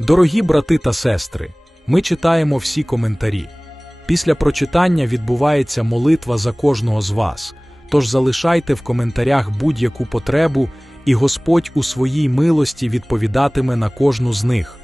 Дорогі брати та сестри, ми читаємо всі коментарі. Після прочитання відбувається молитва за кожного з вас. Тож залишайте в коментарях будь-яку потребу, і Господь у своїй милості відповідатиме на кожну з них.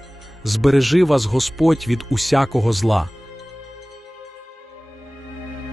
Збережи вас Господь від усякого зла.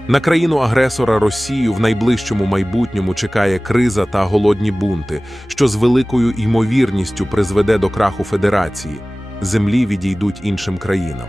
На країну-агресора Росію в найближчому майбутньому чекає криза та голодні бунти, що з великою ймовірністю призведе до краху Федерації. Землі відійдуть іншим країнам.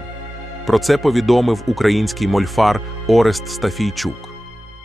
Про це повідомив український мольфар Орест Стафійчук.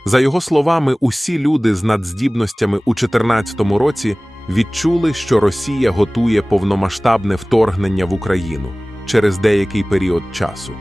За його словами, усі люди з надздібностями у 2014 році відчули, що Росія готує повномасштабне вторгнення в Україну через деякий період часу.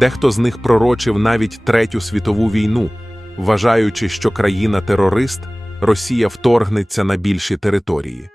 Дехто з них пророчив навіть Третю світову війну, вважаючи, що країна-терорист Росія вторгнеться на більші території.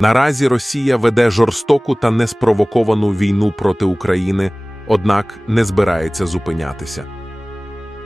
Наразі Росія веде жорстоку та неспровоковану війну проти України, однак не збирається зупинятися.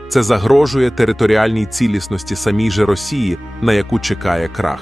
Це загрожує територіальній цілісності самій же Росії, на яку чекає крах.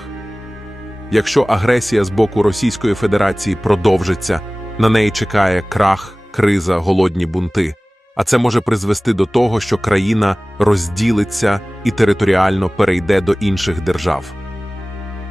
Якщо агресія з боку Російської Федерації продовжиться, на неї чекає крах, криза, голодні бунти. А це може призвести до того, що країна розділиться і територіально перейде до інших держав.